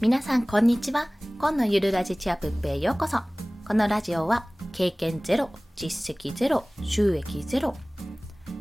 皆さんこんにちは。今のゆるラジチアプッペへようこそ。このラジオは経験ゼロ実績ゼロ収益ゼロ。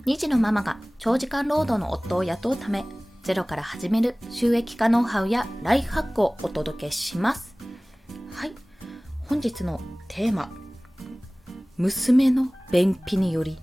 2児のママが長時間労働の夫を雇うためゼロから始める収益化ノウハウやライフハックをお届けします。はい。本日のテーマ娘の便秘により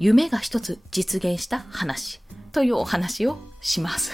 夢が一つ実現した話というお話をします。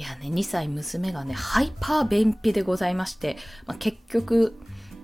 いやね、2歳娘がね、ハイパー便秘でございまして、まあ、結局、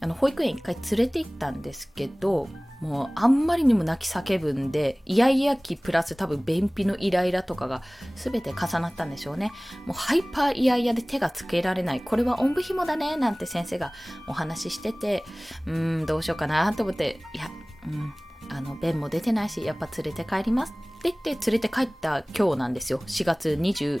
あの保育園一回連れて行ったんですけど、もうあんまりにも泣き叫ぶんで、イヤイヤ期プラス多分便秘のイライラとかが全て重なったんでしょうね。もうハイパーイヤイヤで手がつけられない。これはおんぶ紐だね、なんて先生がお話ししてて、うーん、どうしようかなと思って、いや、うん、あの、便も出てないし、やっぱ連れて帰りますって言って連れて帰った今日なんですよ。4月20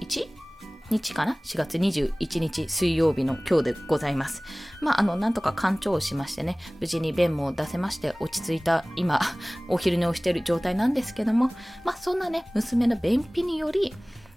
1日かな ?4 月21日水曜日の今日でございます。まあ、あの、なんとか干潮しましてね、無事に便も出せまして、落ち着いた今、お昼寝をしている状態なんですけども、まあ、そんなね、娘の便秘により、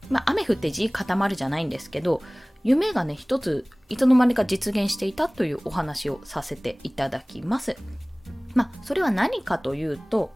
まあ、雨降って地固まるじゃないんですけど、夢がね、一つ、いつの間にか実現していたというお話をさせていただきます。まあ、それは何かというと、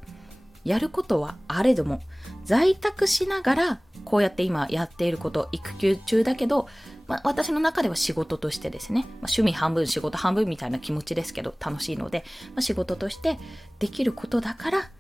やることはあれども、在宅しながらこうやって今やっていること、育休中だけど、まあ、私の中では仕事としてですね、まあ、趣味半分、仕事半分みたいな気持ちですけど、楽しいので、まあ、仕事としてできることだから、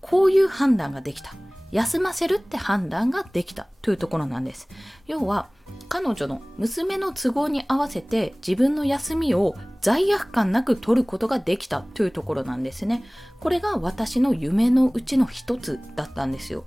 こういう判断ができた。休ませるって判断ができたというところなんです。要は、彼女の娘の都合に合わせて自分の休みを罪悪感なく取ることができたというところなんですね。これが私の夢のうちの一つだったんですよ。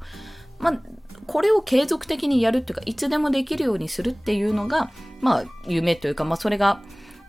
まあ、これを継続的にやるっていうか、いつでもできるようにするっていうのが、まあ、夢というか、まあ、それが、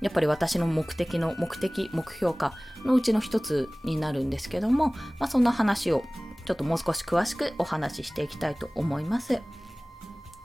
やっぱり私の目的の目的、目標かのうちの一つになるんですけども、まあ、そんな話をちょっともう少し詳しくお話ししていきたいと思います。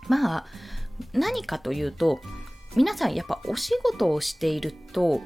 まあ、何かというと、皆さんやっぱお仕事をしていると、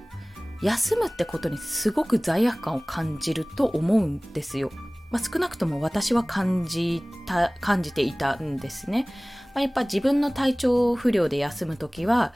休むってことにすごく罪悪感を感じると思うんですよ。まあ、少なくとも私は感じた感じていたんですね。まあ、やっぱ自分の体調不良で休む時は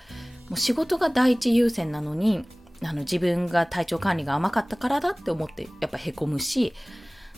もう仕事が第一優先なのにあの自分が体調管理が甘かったからだって思ってやっぱへこむし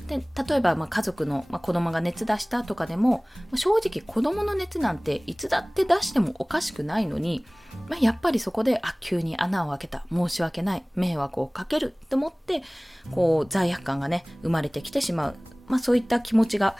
で例えばまあ家族の、まあ、子供が熱出したとかでも正直子供の熱なんていつだって出してもおかしくないのに、まあ、やっぱりそこであ急に穴を開けた。申し訳ない。迷惑をかけると思ってこう罪悪感がね生まれてきてしまう、まあ、そういった気持ちが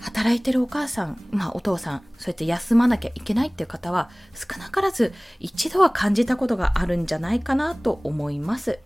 働いてるお母さん、まあ、お父さんそうやって休まなきゃいけないっていう方は少なからず一度は感じたことがあるんじゃないかなと思います。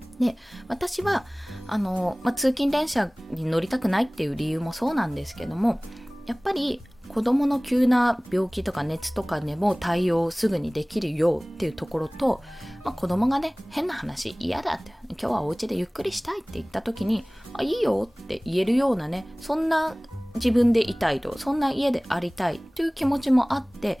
で私はあの、まあ、通勤電車に乗りたくないっていう理由もそうなんですけどもやっぱり子どもの急な病気とか熱とかでも対応すぐにできるよっていうところと、まあ、子供がね変な話嫌だって今日はお家でゆっくりしたいって言った時にあいいよって言えるようなねそんな自分でいたいとそんな家でありたいという気持ちもあって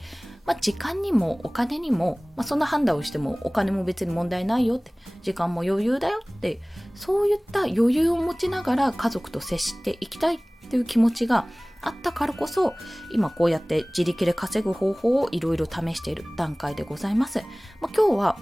まあ、時間にもお金にも、まあ、そんな判断をしてもお金も別に問題ないよって時間も余裕だよってそういった余裕を持ちながら家族と接していきたいっていう気持ちがあったからこそ今こうやって自力で稼ぐ方法をいろいろ試している段階でございます、まあ、今日は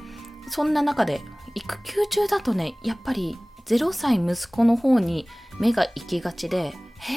そんな中で育休中だとねやっぱり0歳息子の方に目が行きがちで「へえ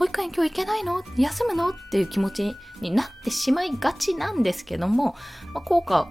保育園今日行けないの？休むのっていう気持ちになってしまいがちなんですけども、まあ、効果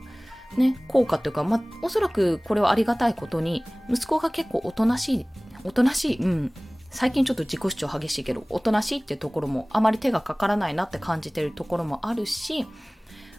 ね、効果というか、まあ、おそらくこれはありがたいことに、息子が結構おとなしい、おとなしい、うん、最近ちょっと自己主張激しいけど、おとなしいっていうところも、あまり手がかからないなって感じてるところもあるし、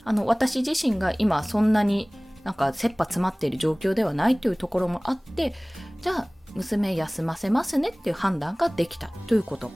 あの、私自身が今そんなになんか切羽詰まっている状況ではないというところもあって、じゃあ、娘休ませますねっていう判断ができたということ。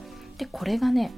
でこれがね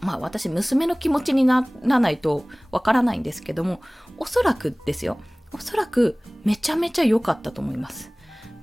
まあ私娘の気持ちにならないとわからないんですけどもおそらくですよおそらくめちゃめちゃ良かったと思います。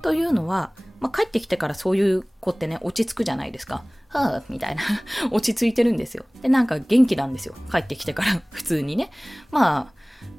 というのは、まあ、帰ってきてからそういう子ってね落ち着くじゃないですか。はあみたいな 落ち着いてるんですよ。でなんか元気なんですよ帰ってきてから普通にね。まあ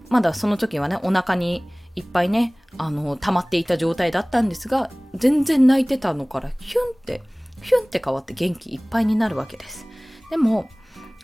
まだその時はねお腹にいっぱいねあの溜まっていた状態だったんですが全然泣いてたのからヒュンってヒュンって変わって元気いっぱいになるわけです。でも、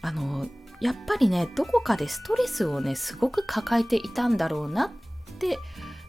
あの、やっぱりねどこかでストレスをねすごく抱えていたんだろうなって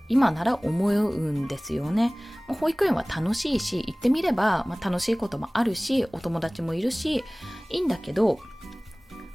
今なら思うんですよね。保育園は楽しいし行ってみれば、まあ、楽しいこともあるしお友達もいるしいいんだけど、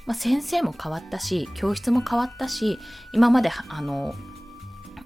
まあ、先生も変わったし教室も変わったし今まであの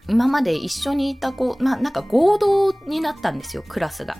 今まで一緒にいた子、まあ、なんか合同になったんですよクラスが。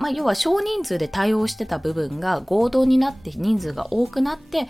まあ、要は少人数で対応してた部分が合同になって人数が多くなって、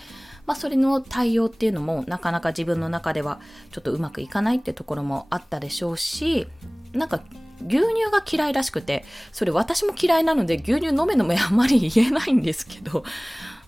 まあ、それの対応っていうのもなかなか自分の中ではちょっとうまくいかないってところもあったでしょうしなんか牛乳が嫌いらしくてそれ私も嫌いなので牛乳飲め飲めあまり言えないんですけど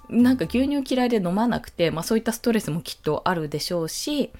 なんか牛乳嫌いで飲まなくて、まあ、そういったストレスもきっとあるでしょうし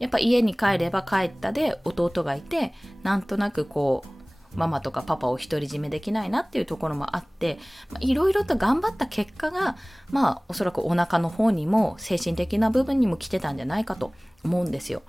やっぱ家に帰れば帰ったで弟がいてなんとなくこうママとかパパを独り占めできないなっていうところもあっていろいろと頑張った結果がまあおそらくお腹の方にも精神的な部分にも来てたんじゃないかと思うんですよ。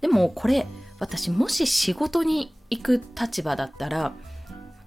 でもこれ私もし仕事に行く立場だったら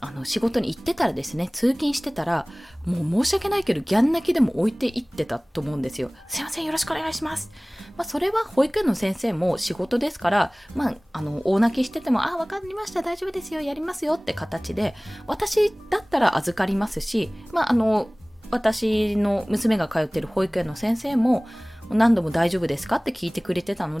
あの仕事に行ってたらですね通勤してたらもう申し訳ないけどギャン泣きでも置いていってたと思うんですよ。すいませんよろしくお願いします、まあ、それは保育園の先生も仕事ですからまああの大泣きしててもあ分かりました大丈夫ですよやりますよって形で私だったら預かりますしまああの私の娘が通ってる保育園の先生も何度も大丈夫ですか？って聞いてくれてたの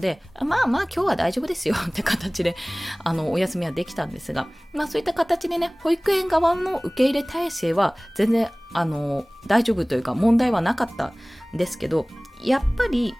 で、まあまあ今日は大丈夫ですよ って形で、あの、お休みはできたんですが、まあそういった形でね、保育園側の受け入れ体制は全然、あの、大丈夫というか問題はなかったんですけど、やっぱり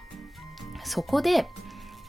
そこで、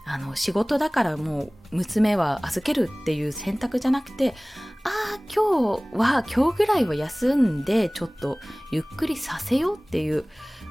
あの仕事だからもう娘は預けるっていう選択じゃなくてああ今日は今日ぐらいは休んでちょっとゆっくりさせようっていう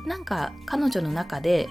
なんか彼女の中で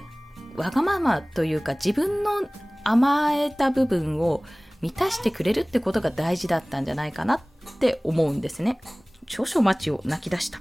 わがままというか自分の甘えた部分を満たしてくれるってことが大事だったんじゃないかなって思うんですね。少々待ちを泣き出した。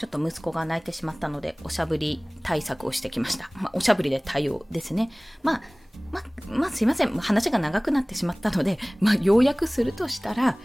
ちょっと息子が泣いてしまったので、おしゃぶり対策をしてきました。まあ、おしゃぶりで対応ですね。まあ、ま、まあ、すいません。話が長くなってしまったので、まあ、要約するとしたら、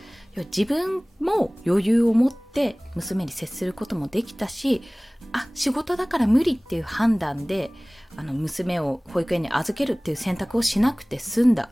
自分も余裕を持って娘に接することもできたし、あ、仕事だから無理っていう判断で、あの娘を保育園に預けるっていう選択をしなくて済んだ。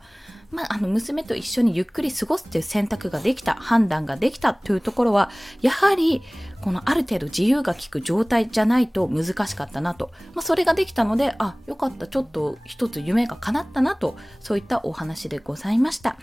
まあ、あの娘と一緒にゆっくり過ごすっていう選択ができた判断ができたというところはやはりこのある程度自由が利く状態じゃないと難しかったなと、まあ、それができたのであよかったちょっと一つ夢が叶ったなとそういったお話でございました。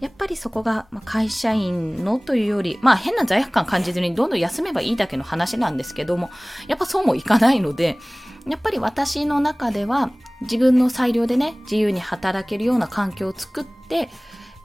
やっぱりそこが会社員のというより、まあ変な罪悪感感じずにどんどん休めばいいだけの話なんですけども、やっぱそうもいかないので、やっぱり私の中では自分の裁量でね、自由に働けるような環境を作って、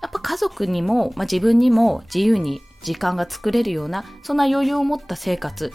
やっぱ家族にも、まあ、自分にも自由に時間が作れるような、そんな余裕を持った生活、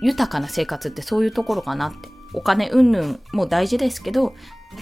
豊かな生活ってそういうところかなって。お金云々も大事ですけど、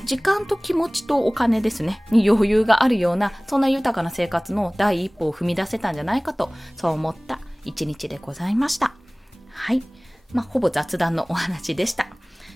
時間と気持ちとお金ですね、に余裕があるような、そんな豊かな生活の第一歩を踏み出せたんじゃないかと、そう思った一日でございました。はい。まあ、ほぼ雑談のお話でした。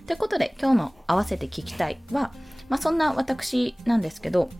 ということで、今日の合わせて聞きたいは、まあ、そんな私なんですけど、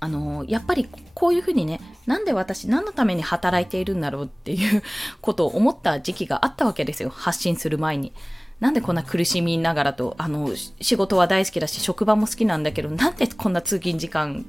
あのやっぱりこういうふうにね、なんで私何のために働いているんだろうっていう ことを思った時期があったわけですよ。発信する前に。なんでこんな苦しみながらと、あの、仕事は大好きだし、職場も好きなんだけど、なんでこんな通勤時間、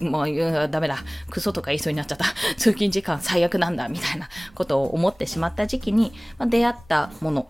もう、ダメだ、クソとか言いそうになっちゃった、通勤時間最悪なんだ、みたいなことを思ってしまった時期に、まあ、出会ったもの、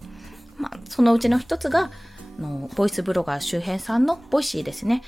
まあ、そのうちの一つが、のボイスブロガー周辺さんのボイシーですね。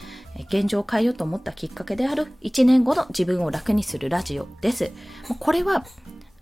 現状を変えようと思ったきっかけである1年後の自分を楽にするラジオです。これは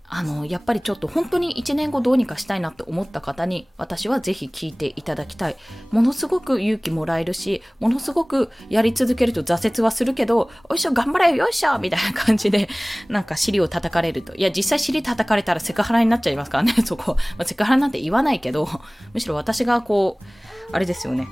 あのやっぱりちょっと本当に1年後どうにかしたいなって思った方に私はぜひ聞いていただきたい。ものすごく勇気もらえるしものすごくやり続けると挫折はするけどおいしょ頑張れよよいしょみたいな感じでなんか尻を叩かれると。いや実際尻叩かれたらセクハラになっちゃいますからねそこ、まあ、セクハラなんて言わないけどむしろ私がこうあれですよね。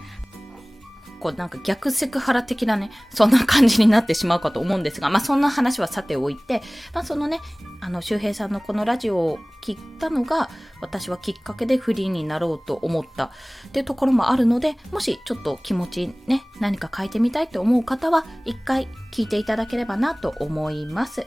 こうなんか逆セクハラ的なね、そんな感じになってしまうかと思うんですが、まあそんな話はさておいて、まあそのね、あの周平さんのこのラジオを聞いたのが、私はきっかけでフリーになろうと思ったっていうところもあるので、もしちょっと気持ちね、何か変えてみたいと思う方は、一回聞いていただければなと思います。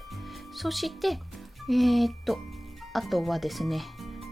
そして、えー、っと、あとはですね、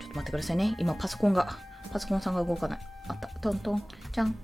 ちょっと待ってくださいね。今パソコンが、パソコンさんが動かない。あった。トントン。じゃん。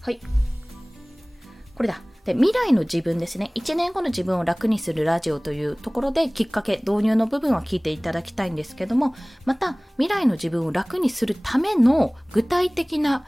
はい。これだ。で、未来の自分ですね。1年後の自分を楽にするラジオというところできっかけ、導入の部分は聞いていただきたいんですけども、また未来の自分を楽にするための具体的な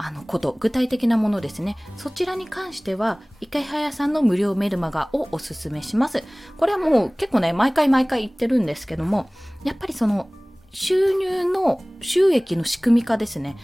あのこと具体的なものですねそちらに関しては池早さんの無料メルマガをおすすめしますこれはもう結構ね毎回毎回言ってるんですけどもやっぱりその収入の収益の仕組み化ですね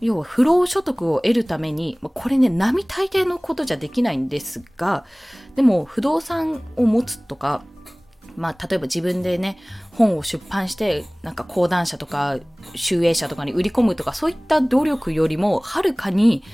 要は不労所得を得るためにこれね並大抵のことじゃできないんですがでも不動産を持つとかまあ、例えば自分でね本を出版してなんか講談社とか集英社とかに売り込むとかそういった努力よりもはるかに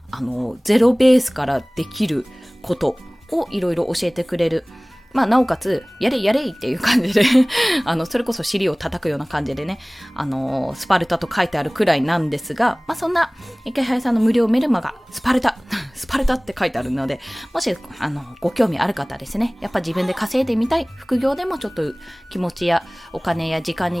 あのゼロベースからできることをいろいろ教えてくれるまあ、なおかつ、やれやれっていう感じで あの、それこそ尻を叩くような感じでね、あの、スパルタと書いてあるくらいなんですが、まあ、そんな、池早さんの無料メルマガ、スパルタ、スパルタって書いてあるので、もし、あの、ご興味ある方ですね、やっぱ自分で稼いでみたい、副業でもちょっと気持ちやお金や時間に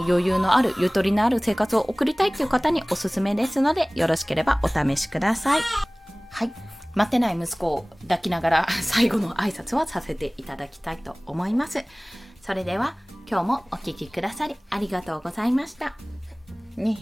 余裕のある、ゆとりのある生活を送りたいっていう方におすすめですので、よろしければお試しください。はい。待ってない息子を抱きながら 最後の挨拶はさせていただきたいと思います。それでは今日もお聴きくださりありがとうございました。ね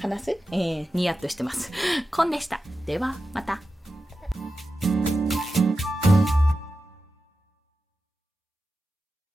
話す？えー、ニヤッとしてます。コンでした。ではまた。